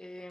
Eh,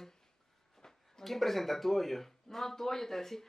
¿Quién presenta tú o yo? no, tú oye, te decía.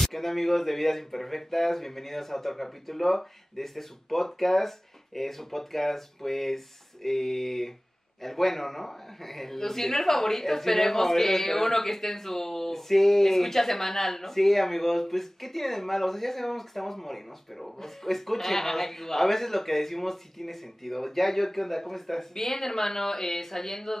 ¿Qué onda amigos de Vidas Imperfectas? Bienvenidos a otro capítulo de este su podcast. Eh, su podcast, pues, eh, el bueno, ¿no? El, si no el favorito, el el esperemos favorito, que pero- uno que esté en su Sí. escucha semanal, ¿no? Sí, amigos, pues, ¿qué tiene de malo? O sea, ya sabemos que estamos morenos, pero es- escúchenos. Ay, guau. A veces lo que decimos sí tiene sentido. Ya, yo, ¿qué onda? ¿Cómo estás? Bien, hermano, eh, saliendo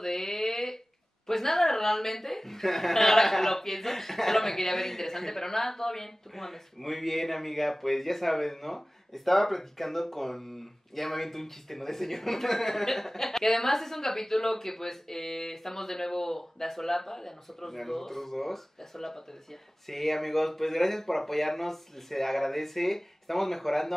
de... Pues nada, realmente. Ahora que lo pienso, solo me quería ver interesante, pero nada, todo bien. ¿Tú cómo andas? Muy bien, amiga, pues ya sabes, ¿no? Estaba platicando con... Ya me aviento un chiste, ¿no? De señor. Que además es un capítulo que pues eh, estamos de nuevo de a solapa, de a nosotros De dos. nosotros dos. De a solapa te decía. Sí, amigos, pues gracias por apoyarnos, se agradece. Estamos mejorando,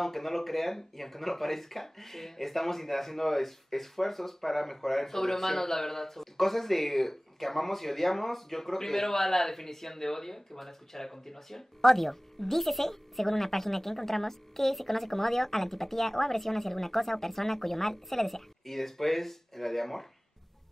aunque no lo crean y aunque no lo parezca. Sí. Estamos haciendo es- esfuerzos para mejorar en Sobrehumanos, producción. la verdad. sobre- Cosas de que amamos y odiamos, yo creo Primero va la definición de odio, que van a escuchar a continuación. Odio. Dícese, según una página que encontramos, que se conoce como odio a la antipatía o aversión hacia alguna cosa o persona cuyo mal se le desea. Y después, la de amor.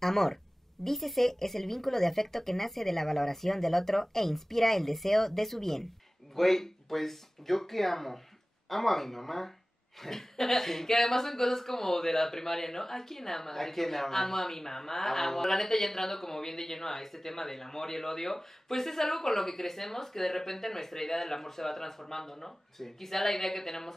Amor. Dícese es el vínculo de afecto que nace de la valoración del otro e inspira el deseo de su bien. Güey, pues, ¿yo qué amo? Amo a mi mamá. Sí. Que además son cosas como de la primaria, ¿no? ¿A quién ama? ¿A quién amo? Amo a mi mamá, Amo. amo. La neta, ya entrando como bien de lleno a este tema del amor y el odio, pues es algo con lo que crecemos que de repente nuestra idea del amor se va transformando, ¿no? Sí. Quizá la idea que tenemos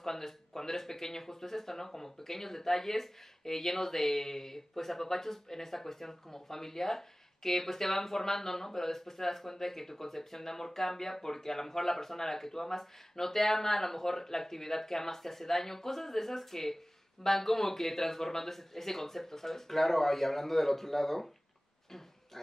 cuando, es, cuando eres pequeño justo es esto, ¿no? Como pequeños detalles eh, llenos de, pues, apapachos en esta cuestión como familiar que pues te van formando, ¿no? Pero después te das cuenta de que tu concepción de amor cambia porque a lo mejor la persona a la que tú amas no te ama, a lo mejor la actividad que amas te hace daño, cosas de esas que van como que transformando ese, ese concepto, ¿sabes? Claro, y hablando del otro lado,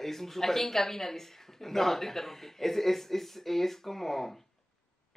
es un. Aquí en cabina dice. No. No, te interrumpí. Es, es, es, es como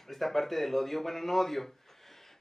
esta parte del odio, bueno, no odio,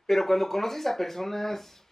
pero cuando conoces a personas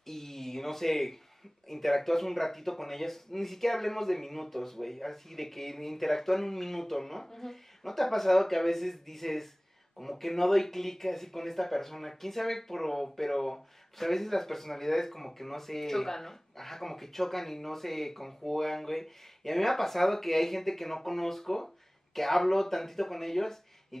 y, no sé, interactúas un ratito con ellas, ni siquiera hablemos de minutos, güey, así de que interactúan un minuto, ¿no? Ujú. ¿No te ha pasado que a veces dices, como que no doy clic así con esta persona? ¿Quién sabe? Pero, pero pues a veces las personalidades como que no se... Choca, ¿no? Ajá, como que chocan y no se conjugan, güey. Y a mí me ha pasado que hay gente que no conozco, que hablo tantito con ellos y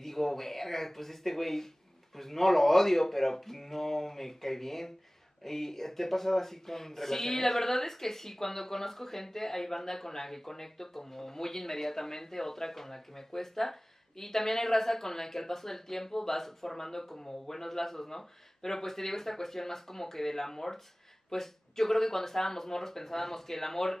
digo, verga, pues este güey, pues no lo odio, pero no me cae bien. ¿Y te ha pasado así con relaciones? Sí, la verdad es que sí, cuando conozco gente hay banda con la que conecto como muy inmediatamente, otra con la que me cuesta. Y también hay raza con la que al paso del tiempo vas formando como buenos lazos, ¿no? Pero pues te digo esta cuestión más como que del amor, pues yo creo que cuando estábamos morros pensábamos que el amor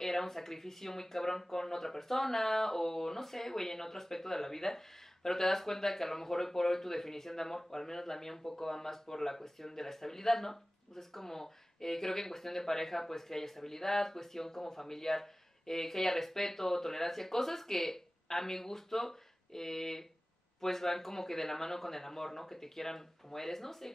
era un sacrificio muy cabrón con otra persona o no sé, güey, en otro aspecto de la vida. Pero te das cuenta que a lo mejor hoy por hoy tu definición de amor, o al menos la mía un poco va más por la cuestión de la estabilidad, ¿no? Entonces como eh, creo que en cuestión de pareja, pues que haya estabilidad, cuestión como familiar, eh, que haya respeto, tolerancia, cosas que a mi gusto, eh, pues van como que de la mano con el amor, ¿no? Que te quieran como eres, no sé,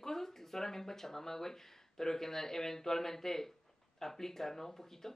cosas que suenan bien pachamama, güey, pero que eventualmente aplica, ¿no? Un poquito.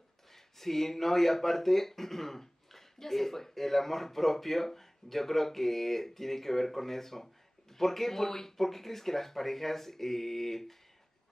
Sí, no, y aparte, Ya se fue. el amor propio, yo creo que tiene que ver con eso. ¿Por qué, por qué crees que las parejas, eh,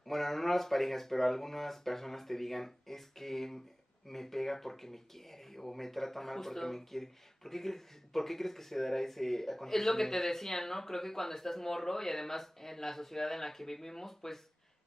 bueno, no las parejas, pero algunas personas te digan, es que me pega porque me quiere o me trata mal porque me quiere? ¿Por qué, crees, ¿Por qué crees que se dará ese Es lo que te acontecimiento? decía, ¿no? Creo que cuando estás morro y además en la sociedad en la que vivimos, pues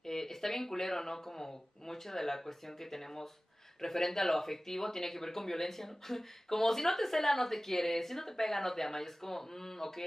eh, está bien culero, ¿no? Como mucha de la cuestión que tenemos referente a lo afectivo tiene que ver con violencia, ¿no? como si no te cela, no te quiere, si no te pega, no te ama. Y es como, mm, ok.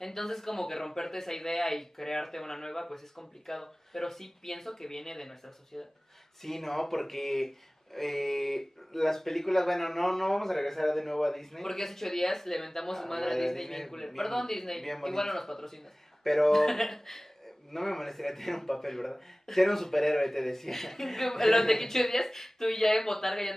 Entonces como que romperte esa idea y crearte una nueva, pues es complicado. Pero sí pienso que viene de nuestra sociedad. Sí, no, porque eh, las películas, bueno, no, no vamos a regresar de nuevo a Disney. Porque hace ocho días le mentamos su Ah, madre a madre, Disney Disney, bien Perdón Disney, bien igual no nos patrocinas. Pero no me molestaría tener un papel, ¿verdad? Ser un superhéroe, te decía. Los de Quicho Díaz, tú y ya en Botarga ya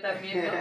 también, ¿no?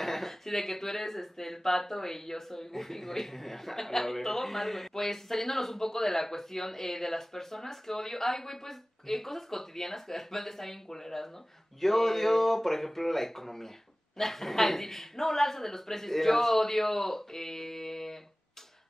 Sí, de que tú eres este, el pato y yo soy Goofy, güey. Todo mal, güey. Pues saliéndonos un poco de la cuestión eh, de las personas que odio. Ay, güey, pues eh, cosas cotidianas que de repente están bien culeras, ¿no? Yo Eh. odio, por ejemplo, la economía. Sí. No, la alza de los precios. El Yo alza. odio. Eh...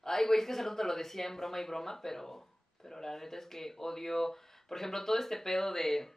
Ay, güey, es que hace rato lo decía en broma y broma, pero, pero la neta es que odio, por ejemplo, todo este pedo de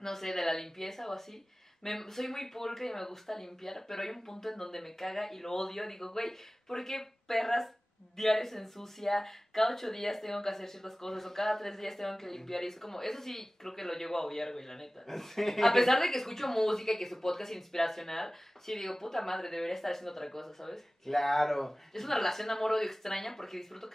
no sé, de la limpieza o así. Me, soy muy pulcra y me gusta limpiar, pero hay un punto en donde me caga y lo odio. Digo, güey, ¿por qué perras diarios se ensucia? Cada ocho días tengo que hacer ciertas cosas o cada tres días tengo que limpiar. Y es como, eso sí, creo que lo llego a odiar, güey, la neta. Sí. A pesar de que escucho música y que su podcast es inspiracional, sí digo, puta madre, debería estar haciendo otra cosa, ¿sabes? Claro. Es una relación amor-odio extraña porque disfruto que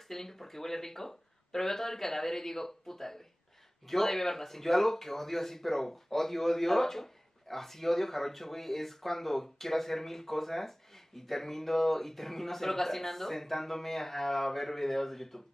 esté limpio porque huele rico, pero veo todo el cagadero y digo, puta, güey. Yo, no debe yo algo que odio así, pero odio, odio. ¿Jarocho? Así odio jarocho, güey. Es cuando quiero hacer mil cosas y termino, y termino senta- sentándome a, ver videos de YouTube.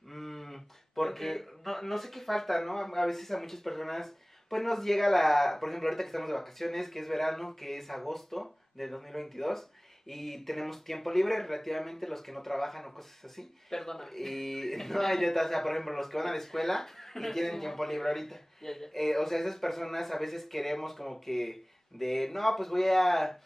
Mm, porque no, no sé qué falta, ¿no? A a veces a muchas personas, pues nos llega la, por ejemplo, ahorita que estamos de vacaciones, que es verano, que es agosto del 2022, y tenemos tiempo libre relativamente los que no trabajan o cosas así. Perdóname. Y no, está, o sea, por ejemplo, los que van a la escuela y tienen tiempo libre ahorita. Ya, ya. Eh, o sea, esas personas a veces queremos como que de, no, pues voy a,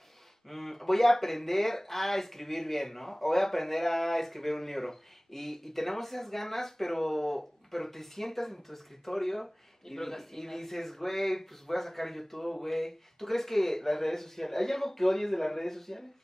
mm, voy a aprender a escribir bien, ¿no? O voy a aprender a escribir un libro. Y, y tenemos esas ganas, pero, pero te sientas en tu escritorio Y y, dices, güey, pues voy a sacar YouTube, güey. ¿Tú crees que las redes sociales, hay algo que odies de las redes sociales?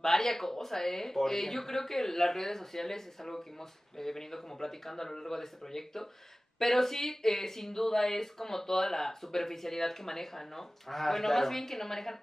Varia cosa, ¿eh? Eh. Yo creo que las redes sociales es algo que hemos eh, venido como platicando a lo largo de este proyecto. Pero sí, eh, sin duda es como toda la superficialidad que manejan, ¿no? Ah, bueno, claro. más bien que no manejan.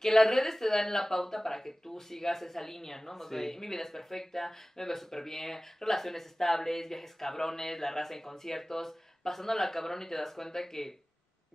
Que las redes te dan la pauta para que tú sigas esa línea, ¿no? Sí. De, mi vida es perfecta, me veo súper bien, relaciones estables, viajes cabrones, la raza en conciertos, pasando la cabrón y te das cuenta que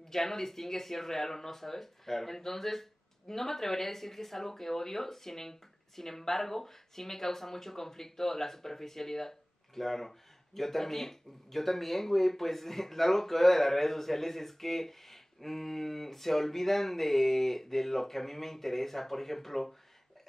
ya no distingues si es real o no, ¿sabes? Claro. Entonces, no me atrevería a decir que es algo que odio, sin, en- sin embargo, sí me causa mucho conflicto la superficialidad. Claro. Yo ¿A también, yo también, güey, pues algo que odio de las redes sociales es que mm, se olvidan de, de lo que a mí me interesa. Por ejemplo,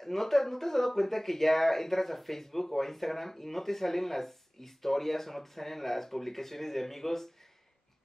¿no te, ¿no te has dado cuenta que ya entras a Facebook o a Instagram y no te salen las historias o no te salen las publicaciones de amigos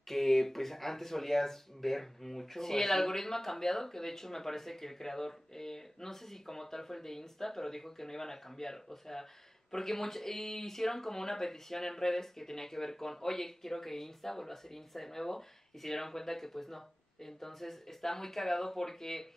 que pues antes solías ver mucho? Sí, el así? algoritmo ha cambiado, que de hecho me parece que el creador, eh, no sé si como tal fue el de Insta, pero dijo que no iban a cambiar, o sea, porque much- hicieron como una petición en redes que tenía que ver con, oye, quiero que Insta vuelva a ser Insta de nuevo, y se dieron cuenta que pues no. Entonces está muy cagado porque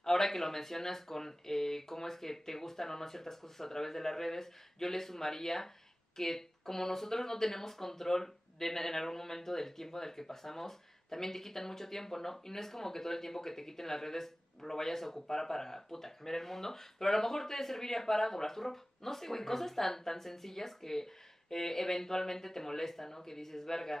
ahora que lo mencionas con eh, cómo es que te gustan o no ciertas cosas a través de las redes, yo le sumaría que como nosotros no tenemos control de, en algún momento del tiempo en el que pasamos, también te quitan mucho tiempo, ¿no? Y no es como que todo el tiempo que te quiten las redes lo vayas a ocupar para, puta, cambiar el mundo, pero a lo mejor te serviría para doblar tu ropa. No sé, güey, cosas tan, tan sencillas que eh, eventualmente te molestan, ¿no? Que dices, verga,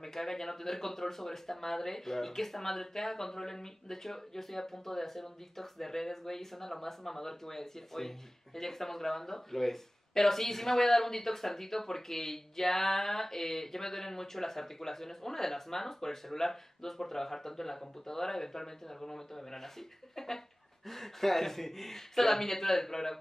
me caga ya no tener control sobre esta madre Claro. y que esta madre tenga control en mí. De hecho, yo estoy a punto de hacer un detox de redes, güey, y suena lo más mamador que voy a decir hoy, el día que estamos grabando. lo es. Pero sí, sí me voy a dar un detox tantito porque ya, eh, ya me duelen mucho las articulaciones. Una de las manos por el celular, dos por trabajar tanto en la computadora. Eventualmente en algún momento me verán así. sí. Esta es la miniatura del programa.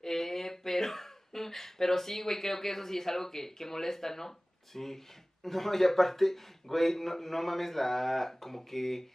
Eh, pero, pero sí, güey, creo que eso sí es algo que, que molesta, ¿no? Sí, no, y aparte, güey, no, no mames la, como que,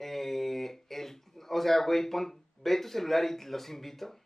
eh, el, o sea, güey, pon, ve tu celular y los invito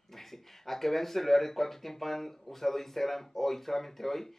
a que vean su celular de cuánto tiempo han usado Instagram hoy, solamente hoy,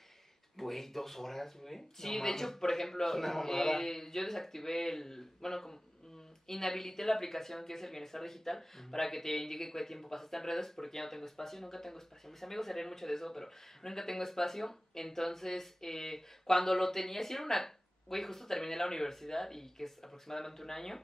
güey, dos horas, güey. Sí, No de hecho, por ejemplo, eh, yo desactivé el, bueno, como, mm, inhabilité la aplicación que es el bienestar digital para que te indique cuánto tiempo pasaste en redes porque ya no tengo espacio, nunca tengo espacio. Mis amigos se ríen mucho de eso, pero nunca tengo espacio. Entonces, eh, cuando lo tenía, si era una... Güey, justo terminé la universidad y que es aproximadamente un año.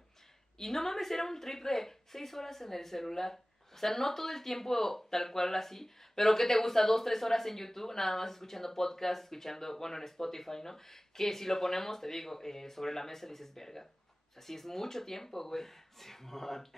Y no mames, era un trip de seis horas en el celular. O sea, no todo el tiempo tal cual así, pero ¿qué te gusta? Dos, tres horas en YouTube, nada más escuchando podcast, escuchando, bueno, en Spotify, ¿no? Que si lo ponemos, te digo, eh, sobre la mesa dices, verga. O sea, sí es mucho tiempo, güey. Simón.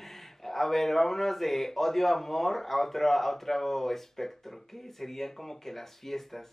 A ver, vámonos de odio amor a otro, a otro espectro, que serían como que las fiestas.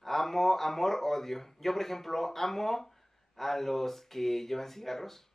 Amo, amor, odio. Yo, por ejemplo, amo a los que llevan cigarros.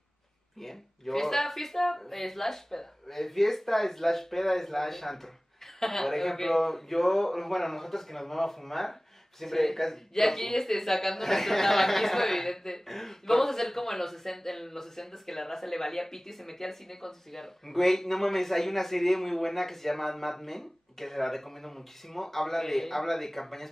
Bien. Yo, Fiesta, fiesta, eh, slash, peda. eh, fiesta slash peda slash antro. Por ejemplo, yo, bueno, nosotros que nos vamos a fumar, siempre Sí. casi... Y aquí este, sacando nuestro tabaquismo evidente. Vamos a hacer como en los 60, en los 60 que la raza le valía pito y se metía al cine con su cigarro. Güey, no mames, hay una serie muy buena que se llama Mad Men, que se la recomiendo muchísimo. Habla, de, Ok. habla de campañas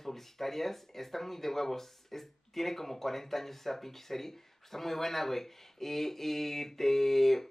publicitarias, está muy de huevos. Es, tiene como 40 años esa pinche serie, está muy buena, güey. Y, y te,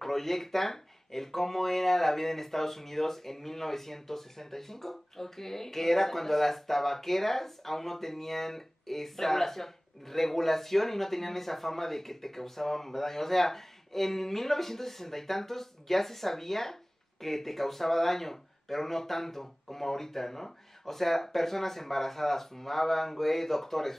proyectan el cómo era la vida en Estados Unidos en 1965, Ok. que era cuando las tabaqueras aún no tenían esa Regulación. regulación y no tenían esa fama de que te causaban daño. O sea, en 1960 y tantos ya se sabía que te causaba daño, pero no tanto como ahorita, ¿no? O sea, personas embarazadas fumaban, güey, doctores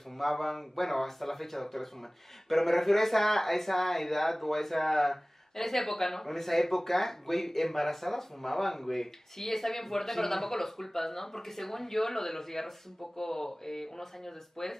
fumaban, bueno, hasta la fecha doctores fuman. Pero me refiero a esa, a esa edad o a esa, En esa época, ¿no? en esa época, güey, embarazadas fumaban, güey. Sí, está bien fuerte, Sí. pero tampoco los culpas, ¿no? Porque según yo, lo de los cigarros es un poco eh, unos años después.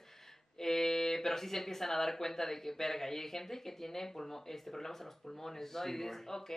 Eh, pero sí se empiezan a dar cuenta de que, verga, y hay gente que tiene pulmo este, problemas en los pulmones, ¿no? Sí, y dices, ok,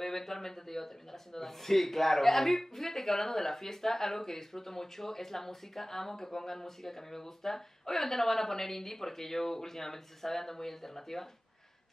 eventualmente te iba a terminar haciendo daño. Sí, claro. A mí, fíjate que hablando de la fiesta, algo que disfruto mucho es la música. Amo que pongan música que a mí me gusta. Obviamente no van a poner indie porque yo últimamente se sabe ando muy alternativa.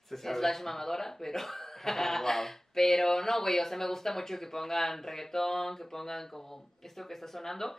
Se sabe. Slash mamadora, pero... Wow. Pero no, güey, o sea, me gusta mucho que pongan reggaetón, que pongan como esto que está sonando.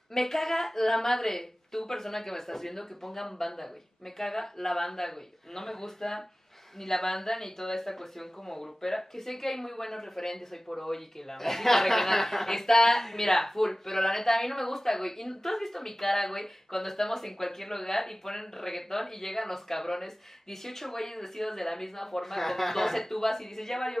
Me caga la madre, tú persona que me estás viendo, que pongan banda, güey. Me caga la banda, güey. No me gusta ni la banda ni toda esta cuestión como grupera. Que sé que hay muy buenos referentes hoy por hoy y que la música regional está, mira, full. Pero la neta, a mí no me gusta, güey. Y tú has visto mi cara, güey, cuando estamos en cualquier lugar y ponen reggaetón y llegan los cabrones 18 güeyes vestidos de la misma forma, con 12 tubas y dices, ya valió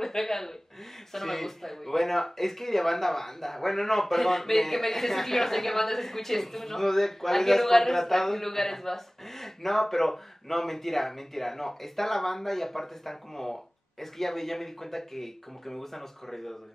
verga, güey. Eso no me gusta, güey. Bueno, es que de banda a banda. Bueno, no, perdón. Me- me- que me dices que yo no sé qué bandas escuches tú, ¿no? No sé ¿A cuáles qué, lugares, ¿A contratado. qué lugares vas? No, pero, no, mentira, mentira. No, está la banda y aparte están como. Es que ya, ve- ya me di cuenta que como que me gustan los corridos, güey.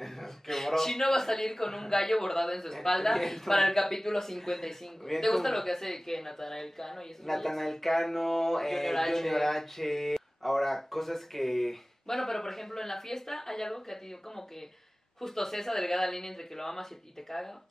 bro. Chino va a salir con un gallo bordado en su espalda Bien, para el capítulo 55. Bien, ¿Te gusta lo que hace que Natanael Cano y güeyes? Natanael Cano, eh, Junior H. Junior H. Ahora, cosas que. Bueno, pero por ejemplo en la fiesta hay algo que a ti como que justo esa delgada línea entre que lo amas y, y te caga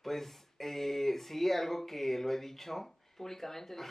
Pues, eh, sí, algo que lo he dicho. Públicamente. Dices.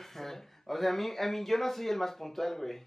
O sea, a mí, a mí yo no soy el más puntual, güey.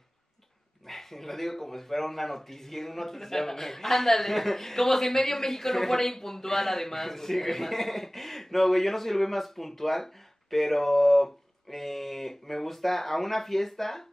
Lo digo como si fuera una noticia, un notición, güey. Ándale, como si medio México no fuera impuntual además. güey, Sí, güey. además. No, güey, yo no soy el güey más puntual, pero eh, me gusta a una fiesta,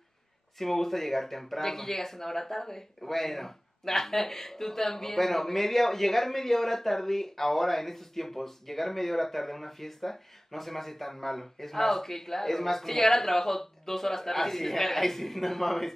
sí me gusta llegar Y temprano. aquí llegas una hora tarde. Bueno. Tú también. Bueno, media, llegar media hora tarde ahora en estos tiempos, llegar media hora tarde a una fiesta no se me hace tan malo. Es más, Ah, ok, claro. es más Si como- llegar al trabajo dos horas tarde Ah, ay, sí, no mames.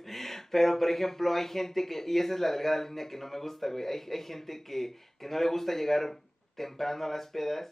Pero, por ejemplo, hay gente que, y esa es la delgada línea que no me gusta, güey. Hay, hay gente que, que no le gusta llegar temprano a las pedas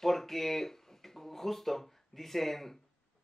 porque, justo, dicen,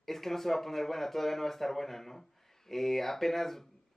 es que no se va a poner buena, todavía no va a estar buena, ¿no? Eh, apenas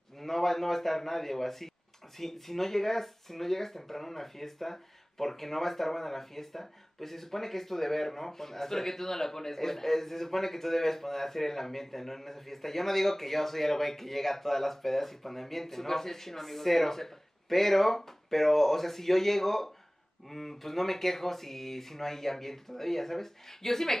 no va, no va a estar nadie o así. Si, si no llegas, si no llegas temprano a una fiesta, porque no va a estar buena la fiesta, pues se supone que es tu deber, ¿no? Pon- Es hacer- porque tú no la pones es- buena. es- se supone que tú debes poner a hacer el ambiente, ¿no? En esa fiesta. Yo no digo que yo soy el güey que llega a todas las pedas y pone ambiente, Super ¿no? chino, amigos. Cero. que lo sepan. Pero, pero, o sea, si yo llego, mm, pues no me quejo si, si no hay ambiente todavía, ¿sabes? Yo sí me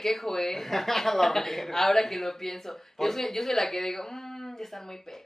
quejo, eh. Ahora que lo pienso. Yo soy, yo soy la que digo, mmm, ya están muy pedos.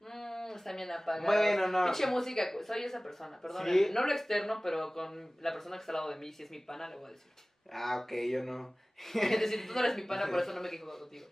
Mmm, están bien apagados. bueno, no. Pinche música, soy esa persona, perdón. Sí. No lo externo, pero con la persona que está al lado de mí, si es mi pana, le voy a decir. Ah, ok, yo no. Es decir, tú no eres mi pana, por eso no me quejo contigo.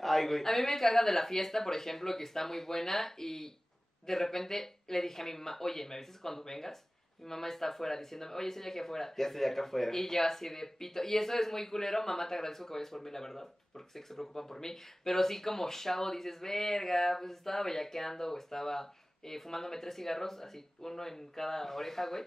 Ay, güey. A mí me caga de la fiesta, por ejemplo, que está muy buena y de repente le dije a mi mamá, oye, ¿me avisas cuando vengas? Mi mamá está afuera diciéndome, oye, estoy aquí afuera. Ya estoy acá afuera. Y yo así de pito. Y eso es muy culero, mamá, te agradezco que vayas por mí, la verdad. Porque sé que se preocupan por mí. Pero sí como chavo dices, verga, pues estaba bellaqueando o estaba eh, fumándome tres cigarros, así, uno en cada oreja, güey.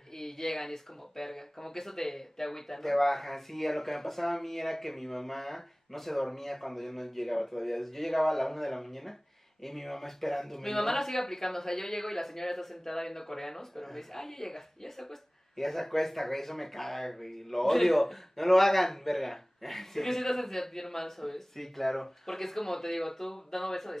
Y llegan y es como, verga. Como que eso te, te agüita, ¿no? Te baja, sí, a lo que me pasaba a mí era que mi mamá no se dormía cuando yo no llegaba todavía. Yo llegaba a la una de la mañana y mi mamá esperándome. Mi mamá lo sigue aplicando, o sea, yo llego y la señora está sentada viendo coreanos, pero me dice, ah, ya llegaste, ya se acuesta. Ya se acuesta, güey, eso me caga, güey. Lo odio. no lo hagan, verga. Sí. Que sí te hacen sentir mal, ¿sabes? Sí, claro. Porque es como, te digo, tú dando beso de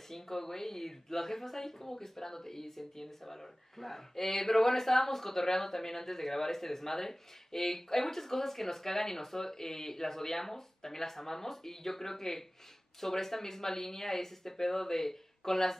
cinco, güey, y los jefes ahí como que esperándote y se entiende ese valor. Claro. Eh, pero bueno, estábamos cotorreando también antes de grabar este desmadre. Eh, hay muchas cosas que nos cagan y nos, eh, las odiamos, también las amamos. Y yo creo que sobre esta misma línea es este pedo de, con las,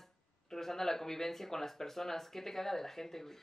regresando a la convivencia con las personas, ¿qué te caga de la gente, güey?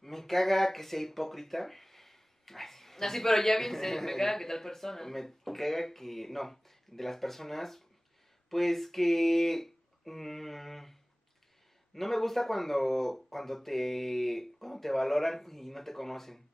Me caga que sea hipócrita. Ay, sí. Así, pero ya bien serio, me caga que tal persona. Me caga que. No, de las personas. Pues que. mm, No me gusta cuando, cuando te, cuando te valoran y no te conocen.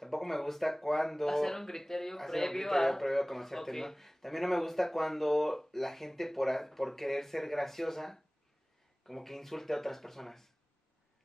Tampoco me gusta cuando... Hacer un criterio hacer un previo criterio a... previo a conocerte, Ok. ¿no? También no me gusta cuando la gente por, a- por querer ser graciosa, como que insulte a otras personas.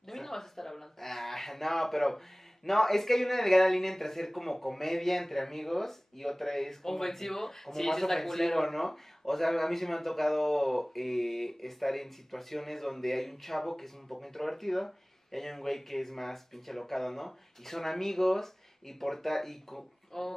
De mí no vas a estar hablando. Ah, no, pero... No, es que hay una delgada línea entre hacer como comedia entre amigos y otra es como, Ofensivo, como sí, más ofensivo, culero. ¿no? O sea, a mí se me han tocado eh, estar en situaciones donde hay un chavo que es un poco introvertido y hay un güey que es más pinche locado, ¿no? Y son amigos y por, ta- y,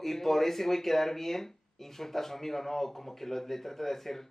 y por ese güey quedar bien, insulta a su amigo, ¿no? O como que lo, le trata de hacer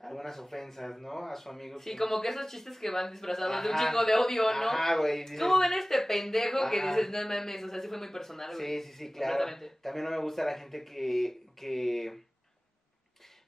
algunas ofensas, ¿no? A su amigo. Sí, que- como que esos chistes que van disfrazados de un chingo de odio, ¿no? Ajá, güey. dices- ¿Cómo ven este pendejo que dices, no mames? O sea, sí fue muy personal, güey. Sí, sí, sí, claro. También no me gusta la gente que, que,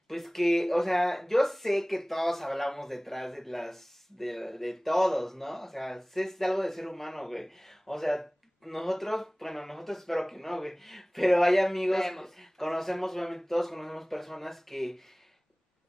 pues que, o sea, yo sé que todos hablamos detrás de las, de, de todos, ¿no? O sea, es algo de ser humano, güey. O sea, nosotros, bueno, nosotros espero que no, güey. Pero hay amigos, Vemos. conocemos, obviamente todos conocemos personas que,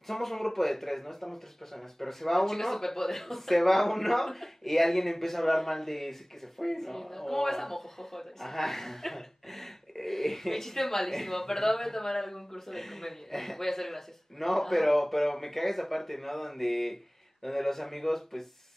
somos un grupo de tres, ¿no? Estamos tres personas, pero se va uno, se va uno y alguien empieza a hablar mal de ese que se fue, Sí, ¿no? ¿no? O- ¿Cómo ves a Mojojojo? Ajá. Mi chiste malísimo. Perdón, voy a tomar algún curso de comedia. Voy a ser gracioso. No, Ajá. pero, pero me caga esa parte, ¿no? Donde, donde los amigos, pues,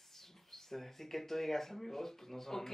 pues, así que tú digas amigos, pues no son. ¿no? Ok.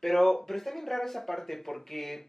Pero, pero está bien raro esa parte, porque,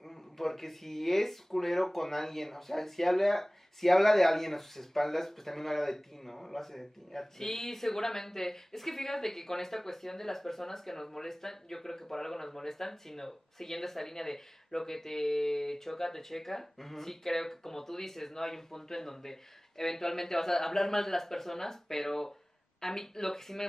mm, porque si es culero con alguien, o sea, si habla, si habla de alguien a sus espaldas, pues también lo habla de ti, ¿no? Lo hace de ti. Sí, seguramente. Es que fíjate que con esta cuestión de las personas que nos molestan, yo creo que por algo nos molestan, sino siguiendo esta línea de lo que te choca, te checa. Ujú. Sí creo que como tú dices, ¿no? Hay un punto en donde eventualmente vas a hablar mal de las personas, pero a mí lo que sí me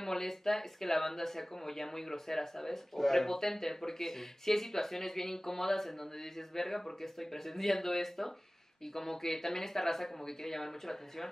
molesta es que la banda sea como ya muy grosera, ¿sabes? O Claro. prepotente, porque Sí. si hay situaciones bien incómodas en donde dices, verga, ¿por qué estoy presenciando esto? Y como que también esta raza como que quiere llamar mucho la atención.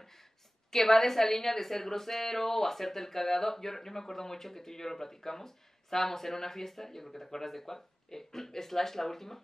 Que va de esa línea de ser grosero o hacerte el cagado. Yo, yo me acuerdo mucho que tú y yo lo platicamos. Estábamos en una fiesta, yo creo que te acuerdas de cuál. eh, Slash, la última.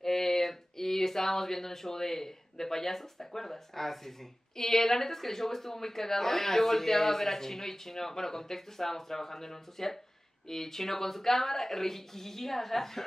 Eh, y estábamos viendo un show de, de payasos, ¿te acuerdas? Ah, sí, sí. Y eh, la neta es que el show estuvo muy cagado. Ah, yo sí, volteaba a sí, ver a sí. Chino y Chino, bueno, contexto, estábamos trabajando en un social. Y Chino con su cámara,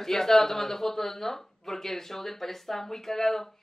y yo estaba tomando fotos, ¿no? Porque el show del payaso estaba muy cagado.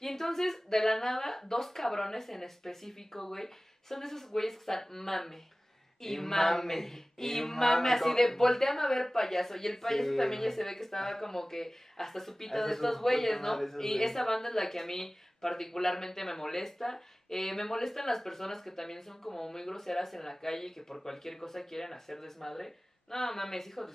Y entonces, de la nada, dos cabrones en específico, güey, son de esos güeyes que están mame. Y, mame. Y mame, así de volteame a ver payaso. Y el payaso Sí. también ya se ve que estaba como que hasta su pito Hasta de estos güeyes, ¿no? Y esa banda es la que a mí particularmente me molesta. Eh, me molestan las personas que también son como muy groseras en la calle y que por cualquier cosa quieren hacer desmadre. No mames, hijos de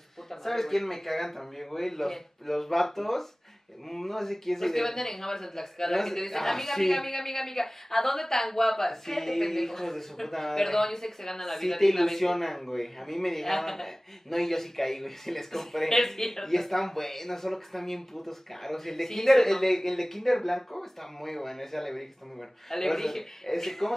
su puta madre. ¿Sabes güey. quién me cagan también, güey? Los, ¿Quién? los vatos. No sé quién Los soy que de- venden en Hammers en Tlaxcala, Los- que te dicen, ah, amiga, sí. amiga, amiga, amiga, amiga, ¿a dónde tan guapa? Sí, hijos de su puta madre. Perdón, yo sé que se ganan la Sí vida te dignamente. ilusionan, güey. A mí me llegaron. no, y yo sí caí, güey. Sí les compré. Es cierto. Y están buenos, solo que están bien putos caros. El de, Sí, Kinder, sí, no. el, de, el de Kinder Blanco está muy bueno. Ese alebrije está muy bueno. Alebrije. Ese, ¿Cómo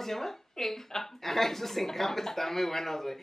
se llama? Ah, esos encames están muy buenos, güey.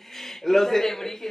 Los de,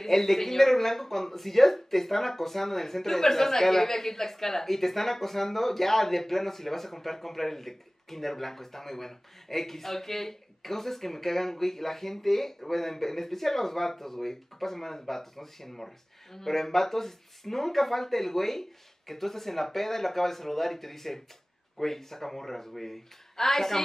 el de. Kinder Blanco, cuando, si ya te están acosando en el centro de persona que Tlaxcala vive aquí en Tlaxcala. y te están acosando, ya de plano, si le vas a comprar, comprar el de Kinder Blanco. Está muy bueno. X. Ok. Cosas que me cagan, güey. La gente, bueno, en, en especial los vatos, güey. ¿Qué pasa más en vatos? No sé si en morras. Pero en vatos nunca falta el güey que tú estás en la peda y lo acabas de saludar y te dice, güey, saca morras, güey. Ay, saca sí,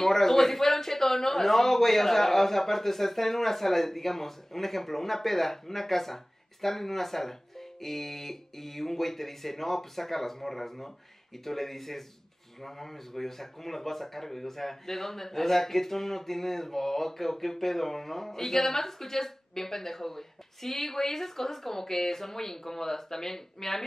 morras, como güey. si fuera un cheto, ¿no? No, güey, o sea, o sea, aparte, o sea, están en una sala, digamos, un ejemplo, una peda, una casa, están en una sala y, y un güey te dice, no, pues saca las morras, ¿no? Y tú le dices, no mames, güey, o sea, ¿cómo las vas a sacar, güey? O sea, ¿De dónde? o sea, que tú no tienes boca o qué pedo, ¿no? O Y que además te escuchas bien pendejo, güey. Sí, güey, esas cosas como que son muy incómodas. También, mira, a mí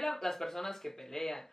la- las personas que pelean,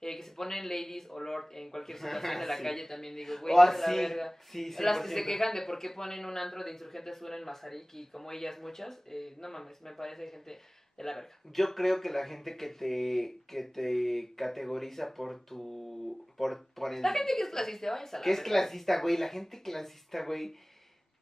eh, que se ponen ladies o lord en cualquier situación de la Sí. calle, también digo, güey, O hija de la verga. sí, sí. Las que se quejan de por qué ponen un antro de Insurgentes Sur en Mazarik y como ellas muchas, eh, no mames, me parece gente de la verga. Yo creo que la gente que te, que te categoriza por tu, por, por el... La gente que es clasista, vayas a la que es clasista, güey, la gente clasista, güey,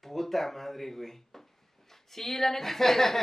puta madre, güey. Sí, la neta es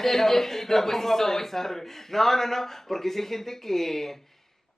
que... No, pues sí soy. pensar. No, no, no, porque si hay gente que,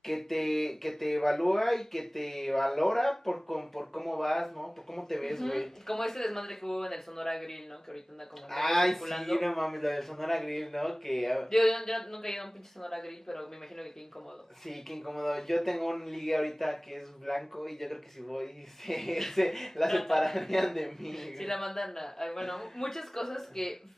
que te, que te evalúa y que te valora por, con- por cómo vas, ¿no? Por cómo te ves, güey. Como este desmadre que hubo en el Sonora Grill, ¿no? Que ahorita anda como Ay, sí, no mames, lo del Sonora Grill, ¿no? Que, ah, Yo, yo, yo nunca he ido a un pinche Sonora Grill, pero me imagino que qué incómodo. sí, qué incómodo. Yo tengo un ligue ahorita que es blanco y yo creo que si voy, se, se la separarían de mí. Sí güey. la mandan a, a- bueno, muchas cosas que,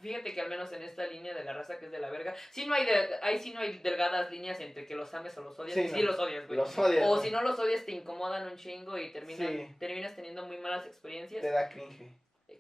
fíjate que al menos en esta línea de la raza que es de la verga, sí no hay, de, ahí sí no hay delgadas líneas entre que los ames o los odias, Sí, sí, los odias, güey. Los odias. O si no los odias te incomodan un chingo y terminan, Sí. terminas teniendo muy malas experiencias. Te da cringe.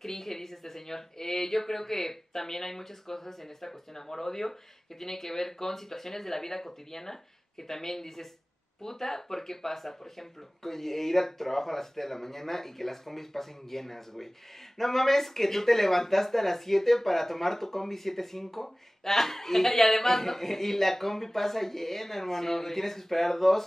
Cringe, dice este señor. Eh, yo creo que también hay muchas cosas en esta cuestión amor-odio que tiene que ver con situaciones de la vida cotidiana que también dices, puta, ¿por qué pasa? Por ejemplo. Oye, ir a tu trabajo a las 7 de la mañana y que las combis pasen llenas, güey. No mames que tú te levantaste a las 7 para tomar tu combi 75 y, además, ¿no? y la combi pasa llena, hermano. Sí, y tienes que esperar dos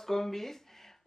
combis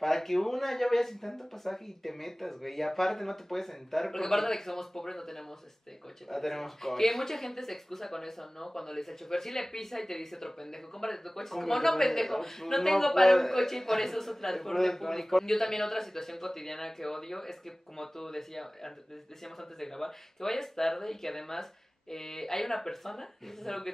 para que una ya vaya sin tanto pasaje y te metas, güey. Y aparte no te puedes sentar Porque aparte de que somos pobres no tenemos este coche. no tenemos Que coche. mucha gente se excusa con eso, ¿no? Cuando le dice al chofer, si le pisa y te dice otro pendejo, cómprate tu coche. Es como, ¿Cómo no, pendejo, no no tengo para un coche y por eso uso transporte público. Yo también otra situación cotidiana que odio es que, como tú decía, antes- decíamos antes de grabar, que vayas tarde y que además eh, hay una persona, eso es algo que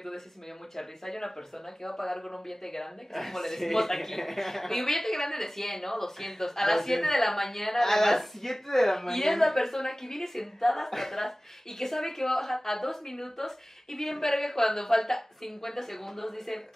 tú decís y me dio mucha risa, hay una persona que va a pagar con un billete grande, que es como le Sí. decimos aquí. Y un billete grande de 100, ¿no? 200. A las 7 200. de la mañana, A las 7 de la mañana. Y es la persona que viene sentada hasta atrás y que sabe que va a bajar a dos minutos y bien verga cuando falta 50 segundos dice,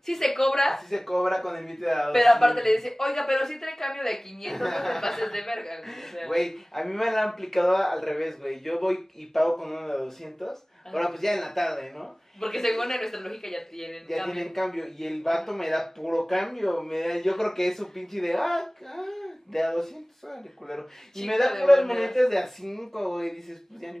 sí se cobra, Así se cobra con el billete de a dos, pero aparte sí. le dice, oiga, pero si trae cambio de 500, no te pases de verga. güey". O sea, Güey, a mí me la han aplicado al revés, güey. Yo voy y pago con uno de 200. Ahora pues ya en la tarde, ¿no? Porque según en nuestra lógica ya tienen Ya cambio. tienen cambio. Y el vato me da puro cambio. Me da, yo creo que es su pinche de, ah, ah, de a 200, órale, culero. Y me da de puras monedas. monedas de a 5, güey. Dices, pues ya ni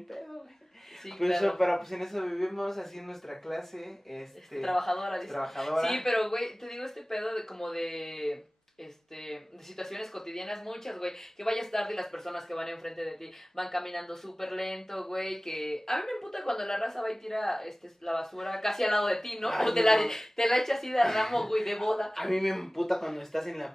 pedo, güey. Sí, Pues claro. eso, pero pues en eso vivimos así en nuestra clase, este, Este, trabajadora, dice. trabajadora. Sí, pero güey, te digo este pedo de como de este de situaciones cotidianas muchas, güey, que vayas tarde y las personas que van enfrente de ti van caminando súper lento, güey, que a mí me emputa cuando la raza va y tira este la basura casi al lado de ti, ¿no? Ay, o te la te la echa así de ramo, güey, de boda. A mí me emputa cuando estás en la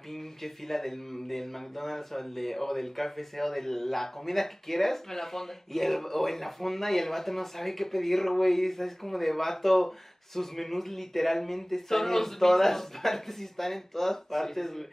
pinche fila del, del McDonald's o, el de, o del KFC o de la comida que quieras. En la fonda. Y el, o en la fonda y el vato no sabe qué pedir, güey. Es es como de vato. Sus menús literalmente están Son en los todas mismos. partes y están en todas partes, sí. güey.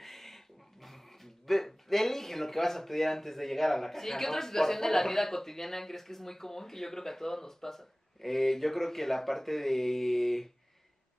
Elige lo que vas a pedir antes de llegar a la casa. Sí, ¿qué ¿no? otra Por situación de la vida cotidiana crees que es muy común que yo creo que a todos nos pasa? Eh, yo creo que la parte de.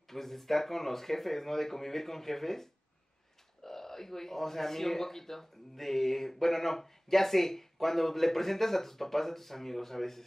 Pues de estar con los jefes, ¿no? De convivir con jefes. Ay, güey. O sea, a sí, mí- un poquito. De. Bueno, no. Ya sé. Cuando le presentas a tus papás, a tus amigos a veces.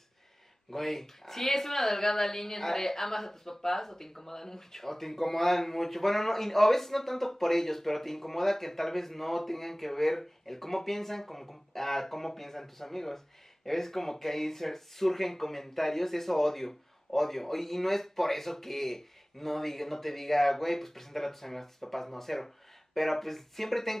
Güey. Sí, es una delgada línea Ah. entre amas a tus papás o te incomodan mucho. O te incomodan mucho. Bueno, no, y- o a veces no tanto por ellos, pero te incomoda que tal vez no tengan que ver el cómo piensan como com- a cómo piensan tus amigos. A veces como que ahí sur- surgen comentarios, eso odio, odio. Y no es por eso que no, diga, no te diga, güey, pues preséntale a tus amigos, a tus papás, no, cero. Pero pues siempre ten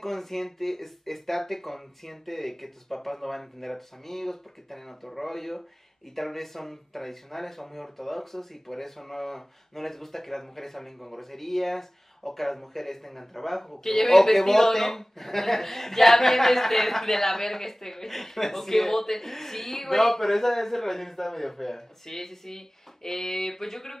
consciente, es, estate consciente de que tus papás no van a entender a tus amigos porque tienen otro rollo y tal vez son tradicionales o muy ortodoxos y por eso no, no les gusta que las mujeres hablen con groserías o que las mujeres tengan trabajo Que lleven o que voten. ya viene este de la verga este, güey. O Sí. que voten. Sí, güey. No, pero esa, esa relación está medio fea. Sí, sí, sí. Eh, pues yo creo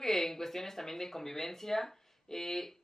que en cuestiones también de convivencia, eh,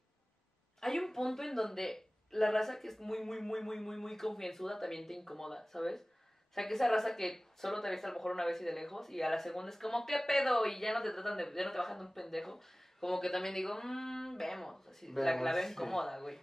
hay un punto en donde la raza que es muy, muy, muy, muy, muy, muy confianzuda también te incomoda, ¿sabes? O sea, que esa raza que solo te ves a lo mejor una vez y de lejos y a la segunda es como, ¿qué pedo? Y ya no te tratan de, ya no te bajan de un pendejo. Como que también digo, mmm, vemos. Así, la, la sí. incómoda, güey.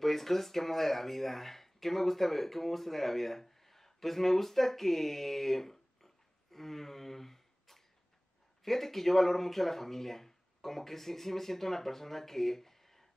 Pues cosas que amo de la vida. ¿Qué me gusta, qué me gusta de la vida? Pues me gusta que... mm, fíjate que yo valoro mucho a la familia. Como que sí, sí me siento una persona que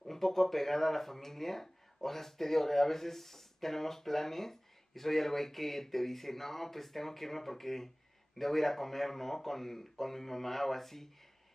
un poco apegada a la familia. O sea, te digo que a veces tenemos planes y soy el güey que te dice, no, pues tengo que irme porque debo ir a comer, ¿no? Con, con mi mamá o así.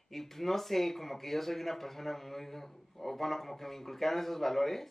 Y pues no sé, como que yo soy una persona muy, o bueno, como que me inculcaron esos valores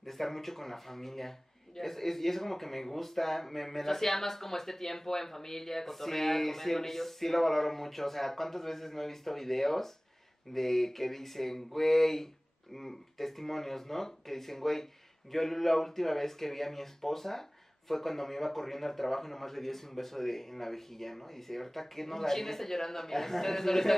de estar mucho con la familia. Es, es- y eso como que me gusta, me, me O sea, si amas como este tiempo en familia, cotorrear, Sí, comer sí, con ellos. sí lo valoro mucho. O sea, ¿cuántas veces no he visto videos de que dicen, güey, mm, testimonios, ¿no? Que dicen, güey, Yo la última vez que vi a mi esposa fue cuando me iba corriendo al trabajo y nomás le di ese un beso de, en la vejilla, ¿no? Y dice, ahorita qué no El daría? chino está llorando, amigos. Ustedes no lo están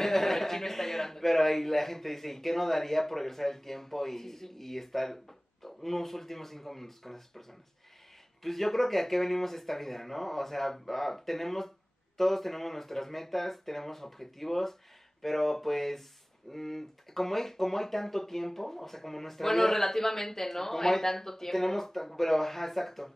viendo, pero el chino está llorando. Pero ahí la gente dice, ¿y qué no daría por regresar el tiempo y, Sí, sí. y estar unos últimos cinco minutos con esas personas? Pues yo creo que a qué venimos esta vida, ¿no? O sea, ah, tenemos, todos tenemos nuestras metas, tenemos objetivos, pero pues mm, como hay, como hay tanto tiempo, o sea, como nuestra Bueno, vida- relativamente, ¿no? Hay hay- tanto tiempo. tenemos, pero ajá, exacto.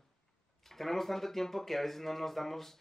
Tenemos tanto tiempo que a veces no nos damos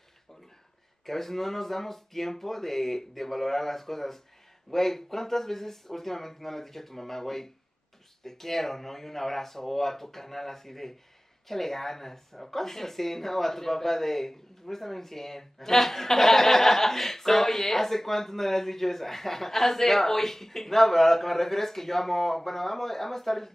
que a veces no nos damos tiempo de, de valorar las cosas. Güey, ¿cuántas veces últimamente no le has dicho a tu mamá, güey, pues te quiero, ¿no? Y un abrazo, o a tu canal así de, échale ganas, o cosas así, ¿no? O a tu papá de, préstame un 100. Soy, ¿eh? ¿Hace cuánto no le has dicho eso? Hace No. hoy. No, pero a lo que me refiero es que yo amo, bueno, amo, amo estar el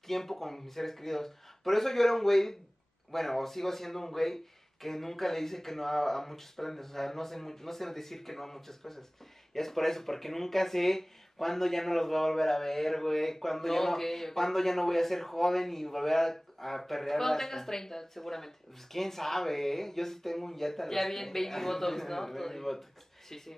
tiempo con mis seres queridos. Por eso yo era un güey, bueno, o sigo siendo un güey que nunca le dice que no a, a muchos planes, o sea, no sé, no sé decir que no a muchas cosas. Y es por eso, porque nunca sé cuándo ya no los voy a volver a ver, güey, cuándo, ya, no, Ok, ok. cuándo ya no voy a ser joven y volver a, a perrear. Cuando las- tengas 30, seguramente. Pues quién sabe, ¿eh? Yo sí tengo un yata. Ya vi en Baby Botox, ¿no? Baby Botox. Sí, sí.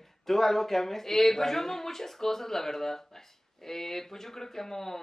¿Tú algo que ames? Eh, pues yo amo muchas cosas, la verdad. Ay, sí. Eh, pues yo creo que amo.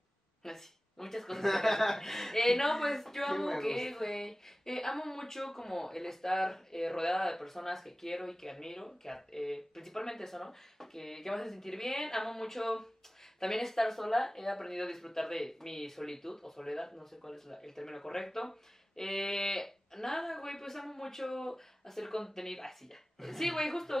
Así, muchas cosas. eh, no, pues yo amo que, güey. Eh, amo mucho como el estar eh, rodeada de personas que quiero y que admiro. Que, eh, principalmente eso, ¿no? Que, que me hacen sentir bien. Amo mucho también estar sola. He aprendido a disfrutar de mi solitud o soledad. No sé cuál es la- el término correcto. Eh, nada, güey, pues amo mucho hacer contenido. Ah, sí, ya. Sí, güey, justo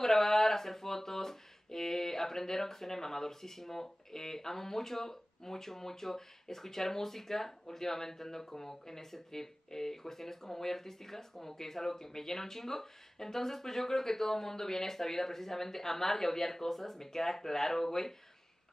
grabar, hacer fotos, eh, aprender aunque suene mamadorcísimo. Amo mucho, mucho, mucho escuchar música. Últimamente ando como en ese trip, eh, cuestiones como muy artísticas, como que es algo que me llena un chingo. Entonces, pues yo creo que todo mundo viene a esta vida precisamente a amar y a odiar cosas, me queda claro, güey.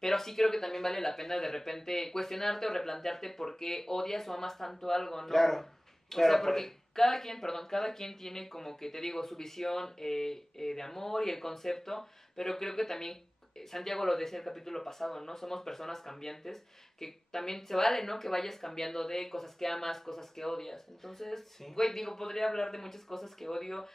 Pero sí creo que también vale la pena de repente cuestionarte o replantearte por qué odias o amas tanto algo, ¿no? Claro. O Claro, sea, por- porque cada quien, perdón, cada quien tiene como que te digo su visión eh, eh, de amor y el concepto, pero creo que también Santiago lo decía el capítulo pasado, ¿no? Somos personas cambiantes, que también se vale, ¿no? Que vayas cambiando de cosas que amas, cosas que odias. Entonces, Sí. güey, digo, podría hablar de muchas cosas que odio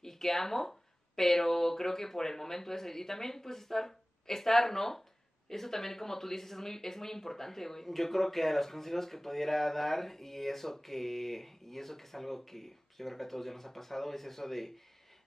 y que amo, pero creo que por el momento es, y también pues estar, estar, ¿no? Eso también, como tú dices, es muy, es muy importante, güey. Yo creo que los consejos que pudiera dar y eso que y eso que es algo que pues, yo creo que a todos ya nos ha pasado es eso de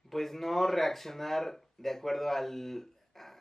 pues no reaccionar de acuerdo al,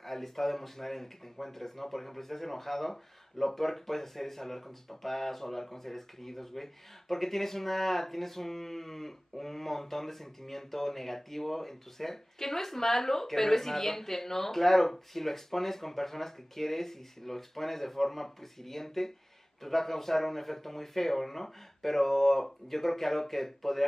al estado emocional en el que te encuentres, ¿no? Por ejemplo, si estás enojado, lo peor que puedes hacer es hablar con tus papás o hablar con seres queridos, güey, porque tienes una tienes un, un montón de sentimiento negativo en tu ser Que no es malo, pero no es es hiriente, ¿no? Claro, si lo expones con personas que quieres y si lo expones de forma pues hiriente, pues va a causar un efecto muy feo, ¿no? Pero yo creo que algo que podría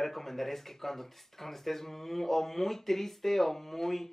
recomendar es que cuando, te- cuando estés mu- o muy triste o muy,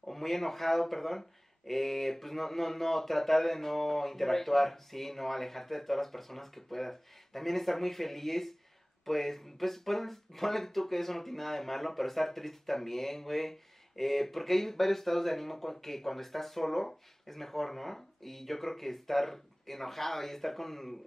o muy enojado, perdón, eh, pues no, no, no, tratar de no interactuar, sí, no, alejarte de todas las personas que puedas. También estar muy feliz, pues, pues ponle, ponle tú que eso no tiene nada de malo, pero estar triste también, güey. Eh, porque hay varios estados de ánimo que cuando estás solo es mejor, ¿no? Y yo creo que estar enojado y estar con,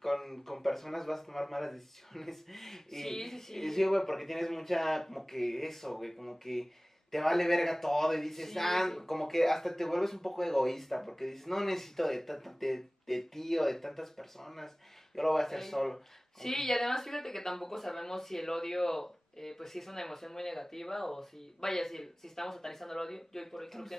con, con personas vas a tomar malas decisiones. Y, Sí, sí, sí. y sí, güey, porque tienes mucha, como que eso, güey, como que te vale verga todo y dices, Sí, ah, sí. como que hasta te vuelves un poco egoísta porque dices, no necesito de, de, de ti o de tantas personas, yo lo voy a hacer Sí. solo. Sí, y además fíjate que tampoco sabemos si el odio, eh, pues si es una emoción muy negativa o si, vaya, si, si estamos satanizando el odio, yo por ejemplo que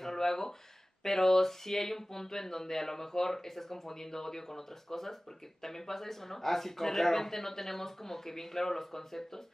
no lo hago, pero sí hay un punto en donde a lo mejor estás confundiendo odio con otras cosas, porque también pasa eso, ¿no? Ah, sí, De como claro. repente no tenemos como que bien claro los conceptos,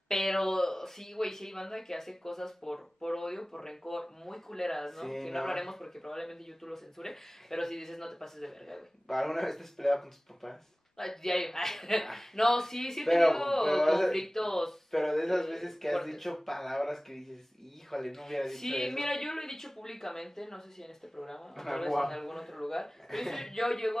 pero sí, güey, sí hay banda que hace cosas por, por odio, por rencor, muy culeras, ¿no? Sí, que no, no. hablaremos porque probablemente YouTube lo censure, pero si dices no te pases de verga, güey. ¿Alguna vez te has peleado con tus papás? Ay, ya, no, sí, sí he Pero- tenido pero conflictos. Pero de esas eh, veces que has dicho palabras que dices, híjole, no hubiera dicho Sí, eso. mira, yo lo he dicho públicamente, no sé si en este programa, o Ah, tal vez en algún otro lugar. Pero yo llego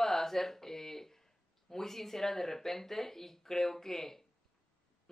a ser eh, muy sincera de repente y creo que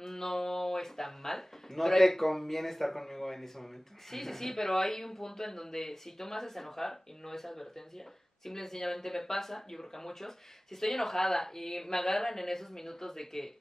no está mal. No te hay- conviene estar conmigo en ese momento. Sí, sí, sí, pero hay un punto en donde si tú me haces enojar y no es advertencia, Simple y sencillamente me pasa, yo creo que a muchos, si estoy enojada y me agarran en esos minutos de que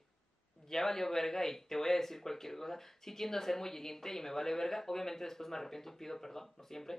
ya valió verga y te voy a decir cualquier cosa, sí tiendo a ser muy hiriente y me vale verga, obviamente después me arrepiento y pido perdón, no siempre,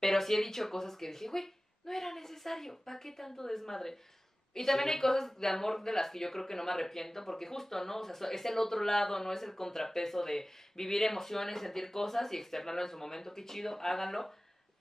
pero sí he dicho cosas que dije, güey, no era necesario, ¿para qué tanto desmadre? Y también Sí. hay cosas de amor de las que yo creo que no me arrepiento, porque justo, ¿no? O sea, es el otro lado, no es el contrapeso de vivir emociones, sentir cosas y externarlo en su momento, qué chido, háganlo.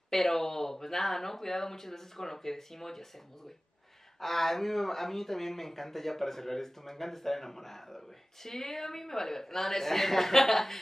Pero, pues nada, ¿no? Cuidado muchas veces con lo que decimos y hacemos, güey. Ah, a, mí, a mí también me encanta ya para cerrar esto, me encanta estar enamorado, güey. Sí, a mí me vale ver. No, no es cierto.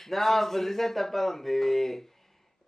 No, Sí, pues sí. esa etapa donde,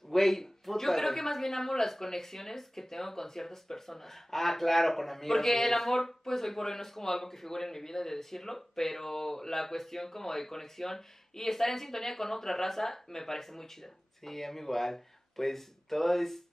güey, puta. Yo creo que más bien amo las conexiones que tengo con ciertas personas. Ah, claro, con amigos. Porque el amor, pues hoy por hoy no es como algo que figure en mi vida de decirlo, pero la cuestión como de conexión y estar en sintonía con otra raza me parece muy chida. Sí, a mí igual. Pues todo es.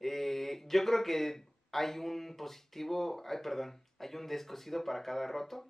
eh, yo creo que hay un positivo. Ay, perdón. Hay un descosido para cada roto.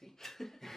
Sí.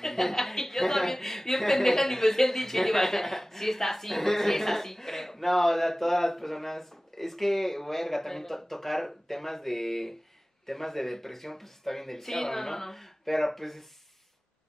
Yo también, bien pendeja, ni me sé el dicho y iba a decir, sí está así, sí es así, creo. No, o sea, todas las personas. Es que, verga, también to- tocar temas de. Temas de depresión, pues está bien Sí, delicado, no, no, no. Pero pues es,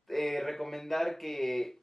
eh, recomendar que.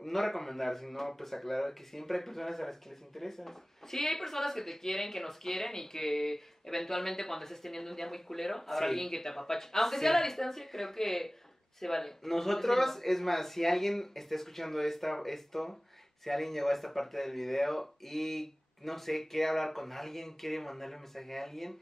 No recomendar, sino pues aclarar que siempre hay personas a las que les interesa. Sí, hay personas que te quieren, que nos quieren y que eventualmente cuando estés teniendo un día muy culero, habrá Sí. alguien que te apapache. Aunque Sí. sea a la distancia, creo que se vale. Nosotros, es más, si alguien está escuchando esta, esto, si alguien llegó a esta parte del video y no sé, quiere hablar con alguien, quiere mandarle un mensaje a alguien,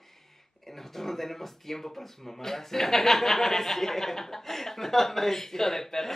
eh, nosotros no tenemos tiempo para sus mamadas. no. No, no es Hijo de perra.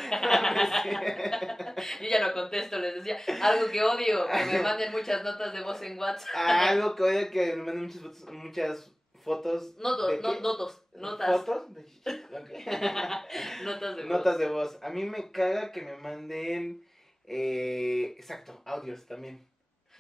No. Yo ya no contesto, les decía algo que odio, que me manden muchas notas de voz en WhatsApp. Algo que odio que me manden muchas muchas fotos. Notos, ¿de no, notos, notas. ¿Fotos? De chichis, ok. Notas de voz. Notas de voz. A mí me caga que me manden. Eh, exacto, audios también.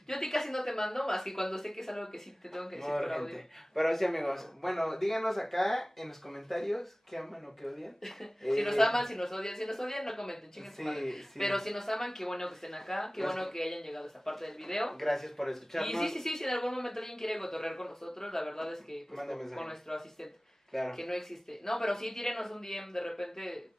Yo a ti casi no te mando, más que cuando sé que es algo que sí te tengo que decir por audio. Pero sí, amigos. Bueno, díganos acá en los comentarios qué aman o qué odian. Si nos Eh, aman, si nos odian, si nos odian, no comenten, madre. Sí, sí. Pero si nos aman, qué bueno que estén acá, qué Gracias. bueno que hayan llegado a esta parte del video. Gracias por escucharnos. Y sí, sí, sí, si en algún momento alguien quiere cotorrear con nosotros, la verdad es que pues, con nuestro asistente, Claro. que no existe. No, pero sí, tírenos un DM, de repente,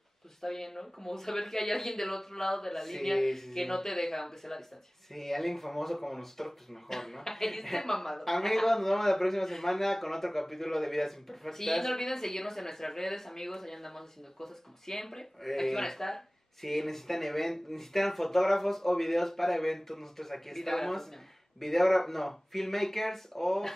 pues está bien, ¿no? Como saber que hay alguien del otro lado de la Sí, línea sí, que sí. no te deja, aunque sea la distancia. Sí, alguien famoso como nosotros, pues mejor, ¿no? Este mamado. Amigos, nos vemos la próxima semana con otro capítulo de Vidas Imperfectas. Sí, no olviden seguirnos en nuestras redes, amigos. Allá andamos haciendo cosas como siempre. Eh, Aquí van a estar. Si necesitan event necesitan fotógrafos o videos para eventos, nosotros aquí estamos. amor. Videógrafos, no, filmmakers o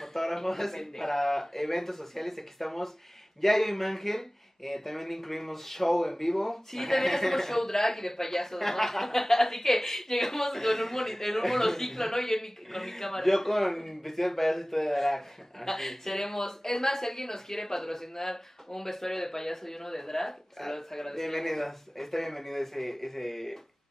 fotógrafos para eventos sociales. Aquí estamos Yayo y Mangel. Eh, también incluimos show en vivo. Sí, también hacemos show drag y de payasos, ¿no? Así que llegamos con un, moni- en un monociclo, ¿no? Yo en mi, con mi cámara. Yo con vestido de payaso y todo de drag. Así. Seremos. Es más, si alguien nos quiere patrocinar un vestuario de payaso y uno de drag, se los agradecemos. Bienvenidos. Está bienvenido ese, ese,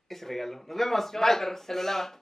ese regalo. Nos vemos. Cámara, Bye. perros, se lo lava.